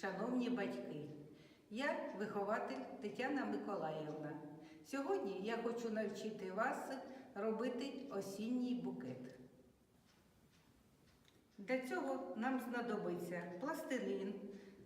шановні батьки! Я вихователь Тетяна Миколаївна. Сьогодні я хочу навчити вас робити осінній букет. Для цього нам знадобиться пластилін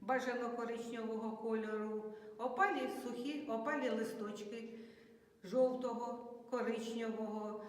бажано коричневого кольору, опалі сухі, опалі листочки жовтого, коричневого,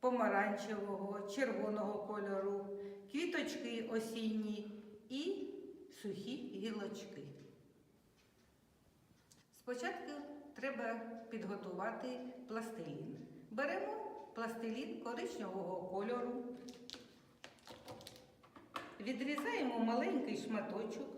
помаранчевого, червоного кольору, квіточки осінні і сухі гілочки. Спочатку треба підготувати пластилін. Беремо пластилін коричневого кольору, відрізаємо маленький шматочок.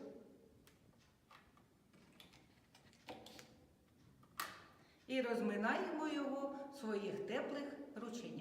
І розминаємо його в своїх теплих рученятах.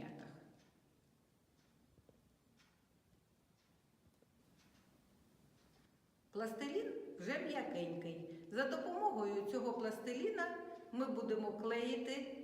Пластилін вже м'якенький. За допомогою цього пластиліна ми будемо клеїти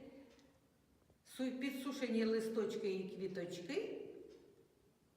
підсушені листочки і квіточки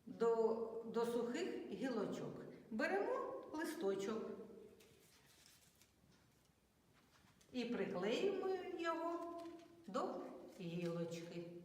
до, до сухих гілочок. Беремо листочок і приклеїмо його до гілочки.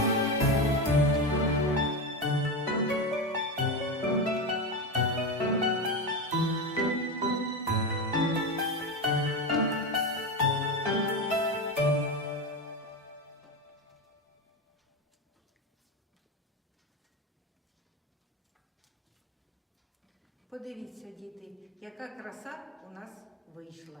Подивіться, діти, яка краса у нас вийшла.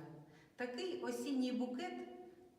Такий осінній букет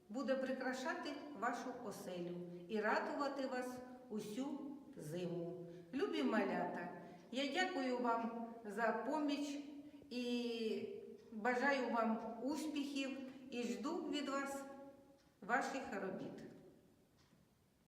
буде прикрашати вашу оселю і радувати вас усю зиму. Любі малята, я дякую вам за поміч і бажаю вам успіхів і жду від вас ваших робіт.